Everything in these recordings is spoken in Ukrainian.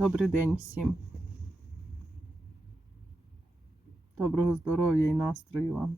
Добрий день всім. Доброго здоров'я і настрою вам.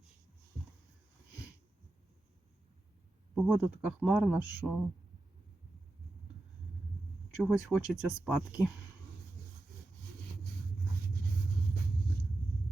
Погода така хмарна, що чогось хочеться спадки.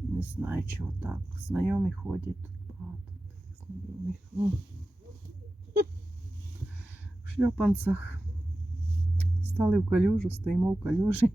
Не знаю, чого так. Знайомі ходять тут багато. Знайомих. Ну. В шльопанцях. Стали в калюжу, стоїмо в калюжі.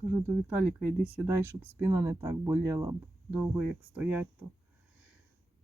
Кажу до Віталіка, йди сідай, щоб спина не так боліла. бо Довго як стоять, то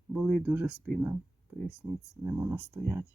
болить дуже спина. Поясніться, не можна стоять.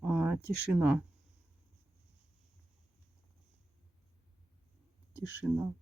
А, тишина. Тишина.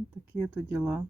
Ну, такі то діла.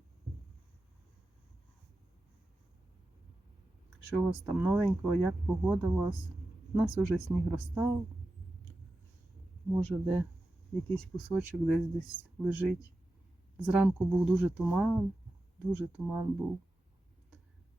Що у вас там новенького, як погода у вас? У нас уже сніг розстав. Може, де якийсь кусочок десь десь лежить. Зранку був дуже туман, дуже туман був.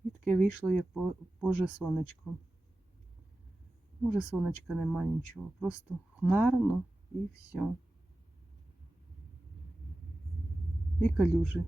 І таке вийшло, як Боже сонечко. Може, сонечка нема нічого. Просто хмарно і все. І калюжі.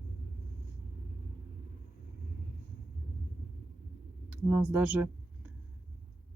У нас даже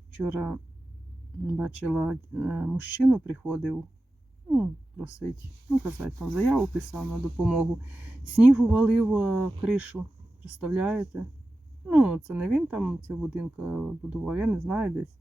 вчора бачила е, мужчину приходив, ну, просить, ну, казати, там заяву писав на допомогу. Снігу валив е, кришу, представляєте? Ну, це не він там цю будинку будував, я не знаю десь,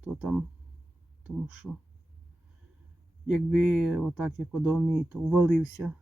хто там, тому що якби отак, як у домі, то ввалився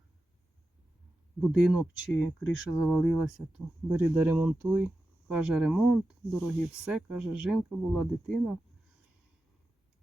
будинок чи криша завалилася, то бери да ремонтуй. Каже, ремонт, дорогі, все, каже, жінка була, дитина.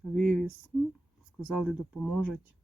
Вивіз. Ну, сказали, допоможуть.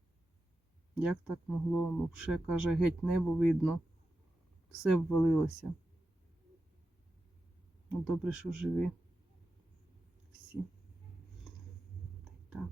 Як так могло? Взагалі, каже, геть небо видно. Все обвалилося. Ну, добре, що живі. Всі. Так.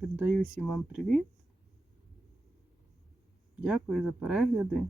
Передаю всім вам привіт. Дякую за перегляди.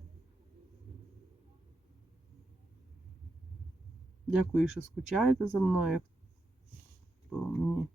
Дякую, що скучаєте за мною. Бо мені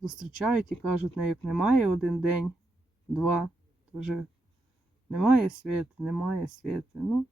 зустрічають і кажуть, «Ну, як немає один день, два, то вже немає світу, немає світу. Ну,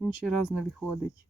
інший раз не виходить.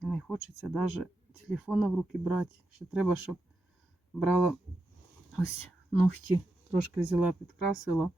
Не хочеться навіть телефона в руки брати. Ще треба, щоб брала ось ногті, трошки взяла, підкрасила.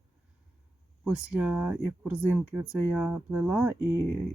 Після як корзинки оце я плела, і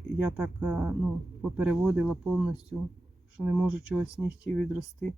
я так е, ну, попереводила повністю, що не можу чогось нігтів відрости.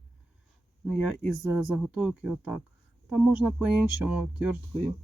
Ну, я із заготовки отак. Там можна по-іншому, обтверткою.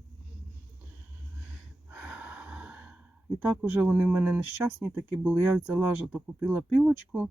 І так уже вони в мене нещасні такі були. Я взяла ж, то купила пілочку.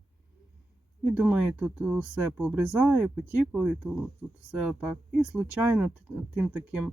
І думаю, тут все пообрізаю, потіпаю, тут, тут все отак. І случайно тим таким,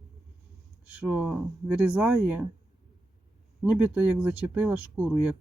що вирізає, нібито як зачепила шкуру, як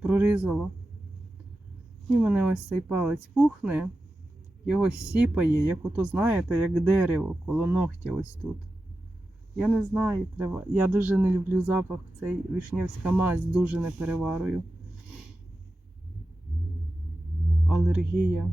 прорізала. І мене ось цей палець пухне, його сіпає, як ото, знаєте, як дерево коло ногтя ось тут. Я не знаю, треба. Я дуже не люблю запах цей вишневська мазь, дуже не переварую. Алергія.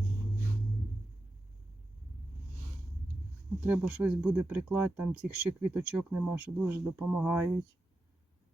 Ну, Треба щось буде приклад, там цих ще квіточок нема, що дуже допомагають.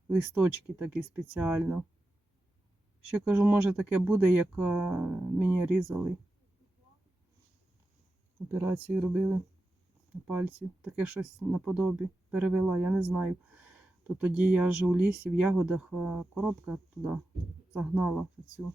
Листочки такі спеціально. Ще кажу, може таке буде, як е, мені різали. Операцію робили на пальці. Таке щось наподобі перевела, я не знаю. То тоді я ж у лісі, в ягодах е, коробка туди загнала цю.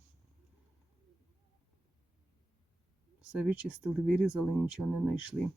Все вичистили, вирізали, нічого не знайшли.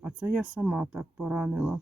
А це я сама так поранила.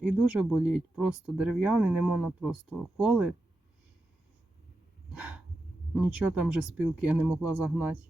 І дуже боліть. Просто дерев'яний, не можна просто коли. Нічого там вже спілки я не могла загнати.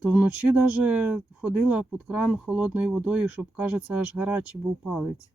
То вночі навіть ходила під кран холодною водою, щоб, кажеться, аж гарячий був палець.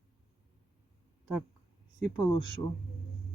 Так, сіпало, що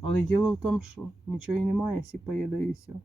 Але діло в тому, що нічого і немає, сіпає да і все.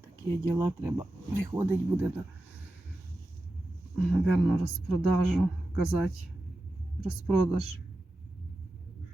Такі діла треба. Виходить буде до, напевно, розпродажу казати. Розпродаж.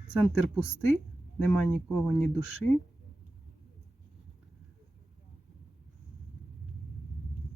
Центр пустий, нема нікого, ні душі.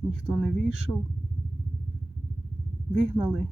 Ніхто не вийшов. Вигнали,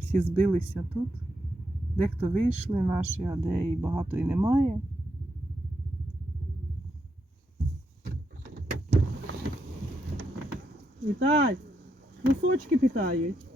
всі збилися тут. Дехто вийшли наші, а де і багато і немає. Віталь, носочки питають.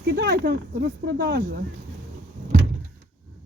Скидай там розпродажа.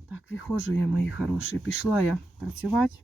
Так, виходжу я, мої хороші. Пішла я працювати.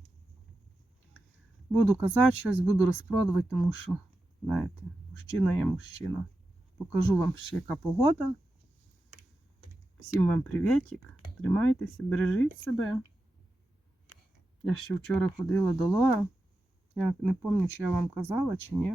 Буду казати щось, буду розпродавати, тому що, знаєте, мужчина є мужчина. Покажу вам ще яка погода. Всім вам привітик. Тримайтеся, бережіть себе. Я ще вчора ходила до Лора. Я не пам'ятаю, чи я вам казала, чи ні.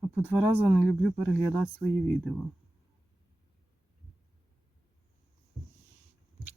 А по два рази не люблю переглядати свої відео.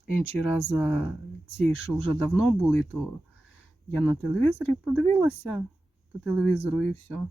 Інший раз а, ці, що вже давно були, то я на телевізорі подивилася по телевізору і все.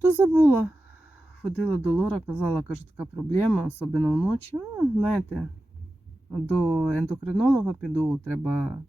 То забула. Ходила до Лора, казала, каже, така проблема, особливо вночі. Ну, знаєте, до ендокринолога піду, треба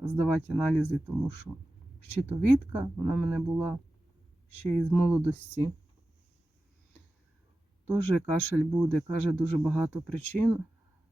здавати аналізи, тому що щитовідка, вона в мене була ще із молодості. Теж кашель буде, каже, дуже багато причин.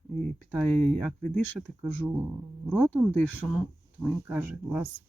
І питає, як ви дишите, кажу, ротом дишу. Ну, то він каже, у вас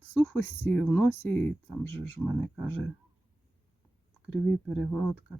сухості в носі, там же ж у мене каже, криві перегородка.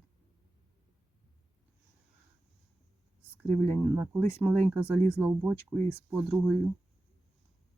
Скривляння. Колись маленька залізла в бочку і з подругою.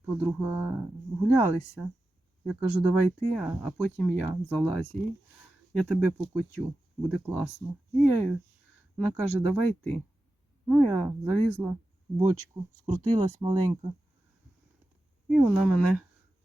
Подруга гулялися. Я кажу, давай ти, а, потім я залазь. Я тебе покотю, буде класно. І я, вона каже, давай ти. Ну, я залізла в бочку, скрутилась маленька. І вона мене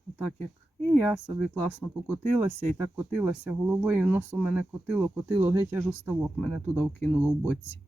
отак як. І я собі класно покотилася і так котилася головою, носом мене котило, котило, геть аж у ставок мене туди вкинуло в боці.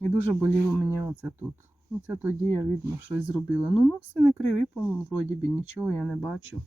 І дуже боліло мені оце тут. Ну, це тоді я, видно, щось зробила. Ну, ну, все не криві, по-моєму, вроді би нічого я не бачу.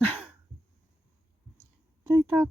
Та й так.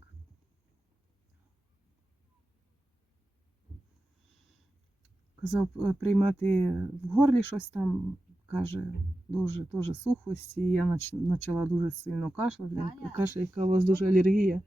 Казав е, приймати в горлі щось там, каже, дуже теж сухості. І я почала дуже сильно кашляти. Каже, яка у вас дуже алергія.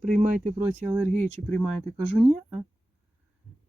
Приймайте проти алергії чи приймаєте? Кажу, ні.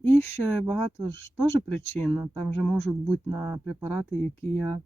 І ще багато ж теж причин. Там же можуть бути на препарати, які я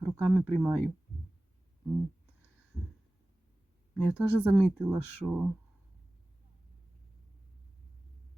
руками приймаю. Я теж замітила, що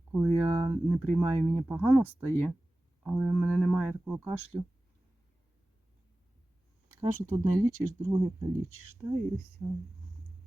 коли я не приймаю, мені погано стає, але в мене немає такого кашлю. Кажуть, одне лічиш, друге калічиш. Та і все.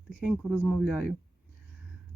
Тихенько розмовляю.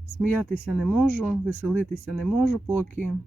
Сміятися не можу, веселитися не можу поки.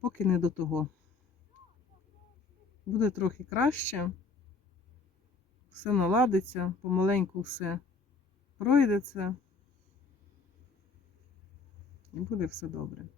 Поки не до того. Буде трохи краще. Все наладиться, помаленьку все пройдеться. І буде все добре.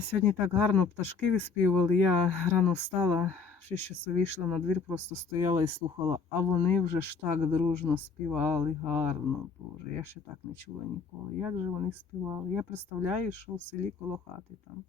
Сьогодні так гарно пташки виспівували. Я рано встала, ще часу вийшла на двір, просто стояла і слухала, а вони вже ж так дружно співали, гарно. Боже, я ще так не чула ніколи. Як же вони співали? Я представляю, що в селі коло хати там.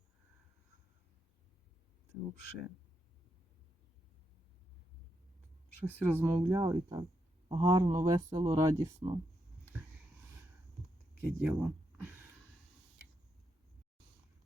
Це взагалі. Щось розмовляли так гарно, весело, радісно. Таке діло.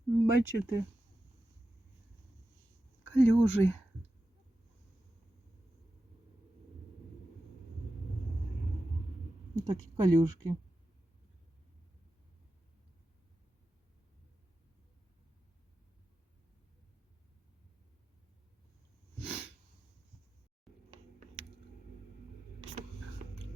Бачите? Калюжі. Такі калюжки.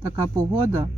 Така погода,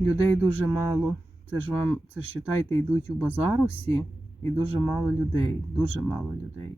людей дуже мало. Це ж вам, це ж вважайте, йдуть у базар усі, і дуже мало людей, дуже мало людей.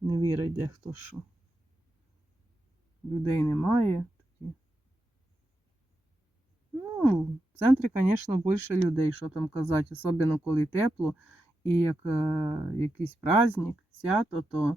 Не вірить дехто, що людей немає. Ну, в центрі, звісно, більше людей, що там казати, особливо коли тепло, і як е, якийсь праздник, свято, то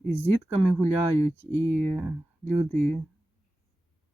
і з дітками гуляють, і люди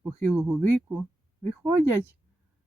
похилого віку виходять,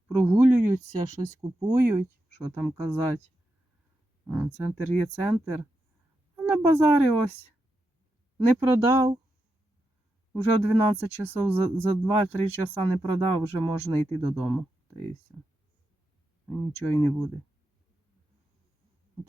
прогулюються, щось купують, що там казати. Центр є центр. А на базарі ось не продав. Уже в 12 часов за, за 2-3 часа не продав, вже можна йти додому. Та і все. Нічого і не буде.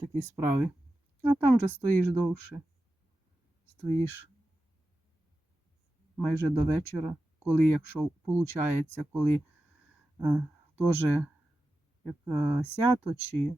Такі справи. А там же стоїш довше. Стоїш майже до вечора, коли, якщо виходить, коли е, теж як е, свято чи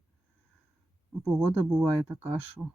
погода буває така, що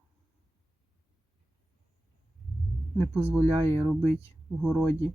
не дозволяє робити в городі,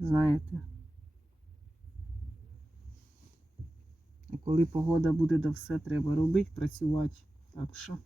знаєте. І коли погода буде, да все треба робити, працювати. Так що.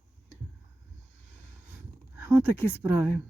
Отакі справи.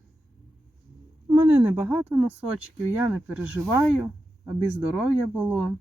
У мене небагато носочків, я не переживаю, аби здоров'я було.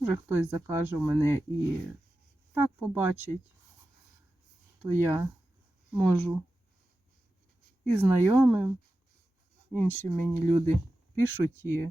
Вже хтось закаже в мене і так побачить, то я можу і знайомим, інші мені люди пишуть і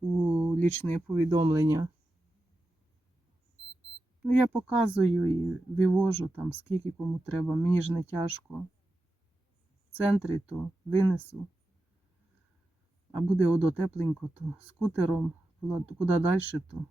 у лічні повідомлення. Ну, я показую і вивожу там, скільки кому треба. Мені ж не тяжко. В центрі то винесу. А буде одо тепленько, то скутером, куди далі, то,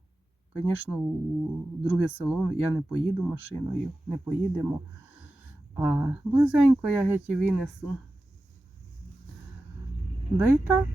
звісно, у друге село я не поїду машиною, не поїдемо. А близенько я геть і винесу. Да і так.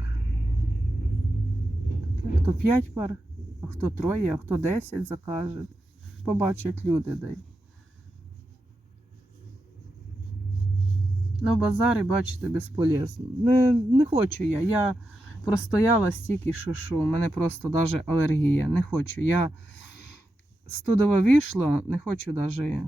Хто п'ять пар, а хто троє, а хто десять закаже. Побачать люди дай. На базарі, бачите, безполезно. Не, не хочу я. Я простояла стільки, що, що у мене просто навіть алергія. Не хочу. Я студово вийшла, не хочу навіть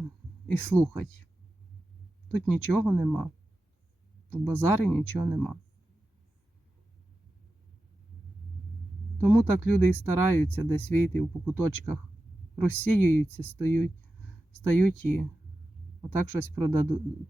і слухати. Тут нічого нема. У базарі нічого нема. Тому так люди і стараються десь вийти в куточках, розсіюються, стають, стають і отак щось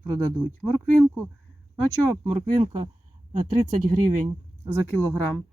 продадуть. Морквинку, ну а чого, морквинка на 30 гривень за кілограм.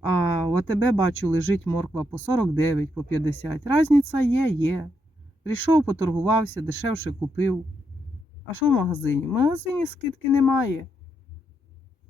А в АТБ бачу, лежить морква по 49, по 50. Разниця є, є. Прийшов, поторгувався, дешевше купив. А що в магазині? В магазині скидки немає.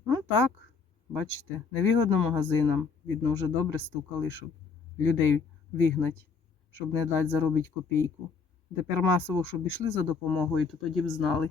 Ну так, бачите, невигодно магазинам. Видно, вже добре стукали, щоб людей вигнать, щоб не дати заробити копійку. Тепер масово, щоб йшли за допомогою, то тоді б знали.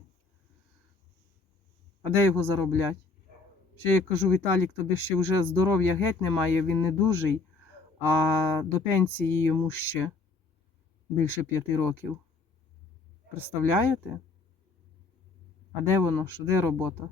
А де його зароблять? Ще я кажу, Віталік, тобі ще вже здоров'я геть немає, він не дужий, а до пенсії йому ще більше п'яти років. Представляєте? А де воно? Що де робота?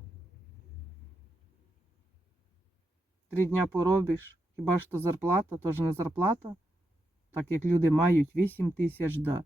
Три дня поробиш. Хіба ж то зарплата, то ж не зарплата. Так як люди мають 8 тисяч, да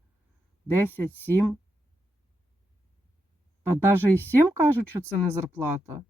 10, 7. Та навіть і 7 кажуть, що це не зарплата.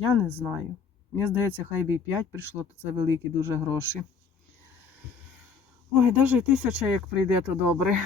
Я не знаю. Мені здається, хай і 5 прийшло, то це великі дуже гроші. Ой, навіть тисяча як прийде, то добре.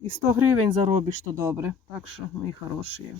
І 100 гривень заробиш, то добре. Так що, мої хороші.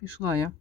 Пішла я.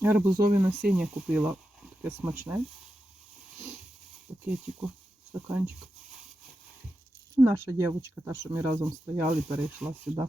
Гарбузові насіння купила. Таке смачне. Пакетику, стаканчик. Наша дівчинка, та, що ми разом стояли, перейшла сюди.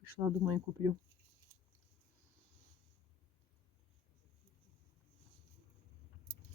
Пішла, думаю, куплю.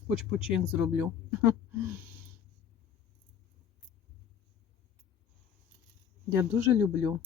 Хоч почин зроблю. Я дуже люблю.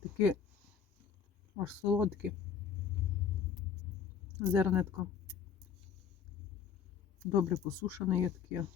Такі аж солодкі. Зернетко Добре посушене є таке.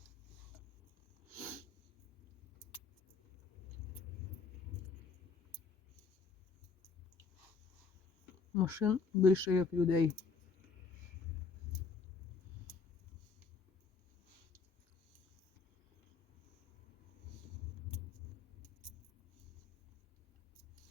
Машин більше як людей.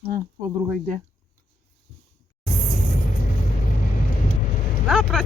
О, подруга йде.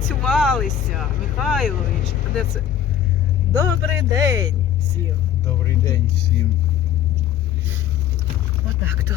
Напрацювалися, Михайлович. Де це? Добрий день всім. Добрий день всім. Отак то.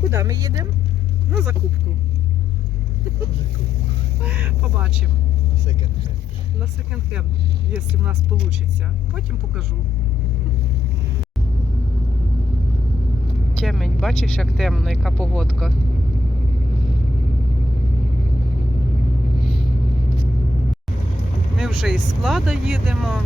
Куди ми їдемо? На закупку. Побачимо. На секонд-хенд, якщо в нас вийде. Потім покажу. Темень, бачиш, як темно, яка погодка. Ми вже із склада їдемо.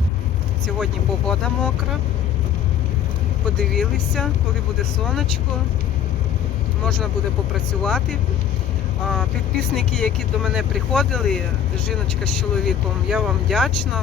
Сьогодні погода мокра. Подивилися, коли буде сонечко, можна буде попрацювати. Підписники, які до мене приходили, жіночка з чоловіком, я вам вдячна.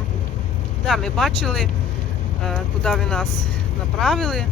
Да, ми бачили, е, куди ви нас направили.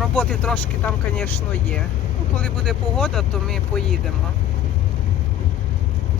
Роботи трошки там, звісно, є. Ну, коли буде погода, то ми поїдемо.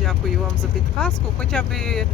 Дякую вам за підказку. Хоча б е,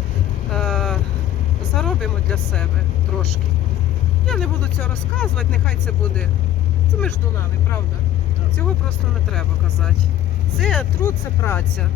заробимо для себе трошки. Я не буду цього розказувати, нехай це буде. Це між нами, правда? Цього просто не треба казати. Це труд, це праця.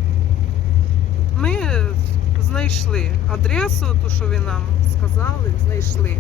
Ми знайшли адресу, ту, що ви нам сказали, знайшли.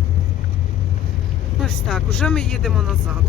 Ось так, вже ми їдемо назад.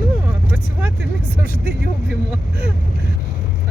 Ну, працювати ми завжди любимо.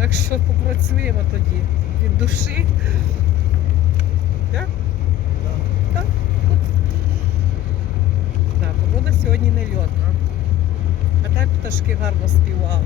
Так що попрацюємо тоді від душі. Так? Так. Так, погода сьогодні не льотна. А так пташки гарно співали.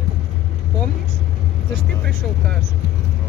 Помніш? Це ж ти прийшов, каже.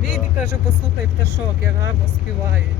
Війди, каже, послухай пташок, як гарно співають.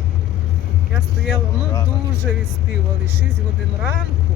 Я стояла, ну дуже відспівали. 6 годин ранку.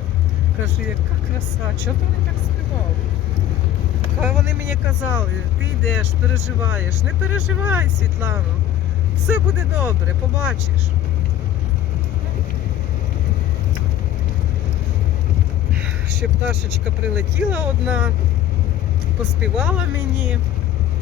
Кажу, яка краса, чого ти вони так співали? Вони мені казали, ти йдеш, переживаєш. Не переживай, Світлано. Все буде добре, побачиш. Ще пташечка прилетіла одна, поспівала мені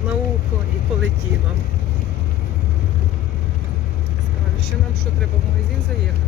на ухо і полетіла. Сказали, що нам що треба в магазин заїхати?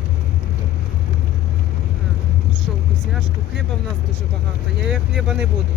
Що, вкусняшку? Хліба в нас дуже багато. Я, я хліба не буду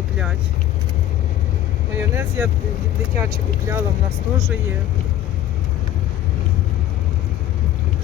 купляти. Майонез я дитячий купляла, в нас теж є.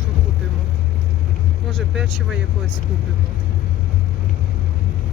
Що купимо? Може печива якогось купимо.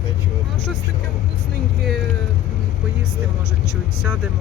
Печиво. Ну, щось таке вкусненьке поїсти, може, чуть. Сядемо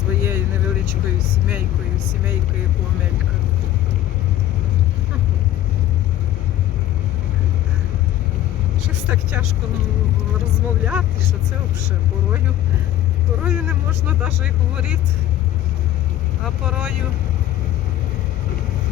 своєю невеличкою сімейкою, сімейкою Помелька. Щось так тяжко розмовляти, що це взагалі порою. Порою не можна навіть говорити. А порою.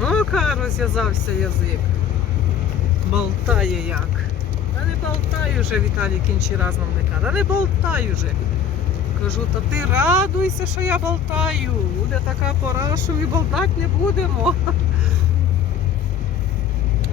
Ну-ка, розв'язався язик. Болтає як. Та не болтай уже, Віталій інший раз нам не каже. Та не болтай уже. Кажу, та ти радуйся, що я болтаю. Буде така пора, що ми болтати не будемо.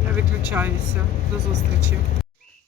Я виключаюся. До зустрічі.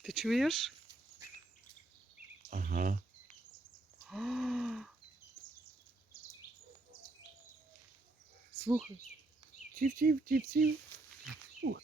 Ти чуєш? Ага. Слухай. Тів-тів, тів-тів. Ух.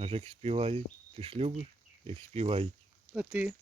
Аж як співають. Ти ж любиш, як співають. А ти?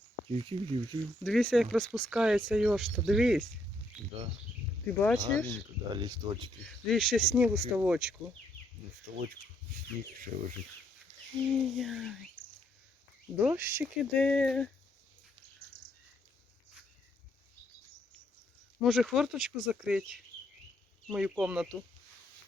Дивися, як розпускається йошта. Дивись. Да. Ти бачиш? Гарненько, да, листочки. Дивись, ще сніг у ставочку. Листовочку, сніг ще лежить. Ай-яй. Дощик іде. Може хворточку закрити? Мою комнату.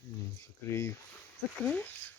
Ні, Закрию. Закриєш?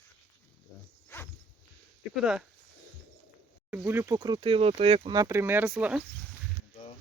Да. Ти куди? Булю покрутило, то як вона примерзла. Да.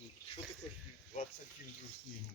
Ну, Що ти хочеш? 20 сантиметрів снігу.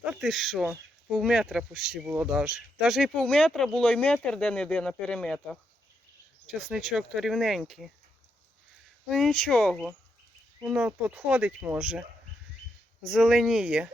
Та ти що? Пів метра почти було навіть. Навіть і пів метра було, і метр де-не-де на переметах. Чесничок то рівненький. Ну нічого. Воно підходить може. Зеленіє.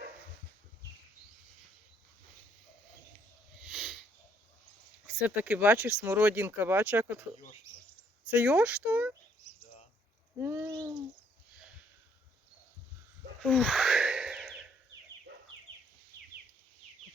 все-таки бачиш, смородинка, бачиш, як от. Це йошта? Да. М. Ух.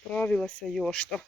Поправилася йошта.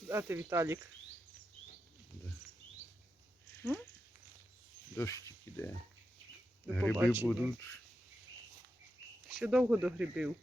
Куда ти, Віталік? Да. Дощик іде. Гриби побачення. будуть. Ще довго до грибів.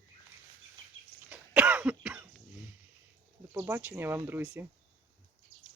До побачення вам, друзі.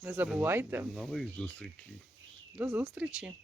Не забувайте. До нових зустрічей. До зустрічі.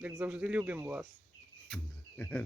Як завжди, любимо вас.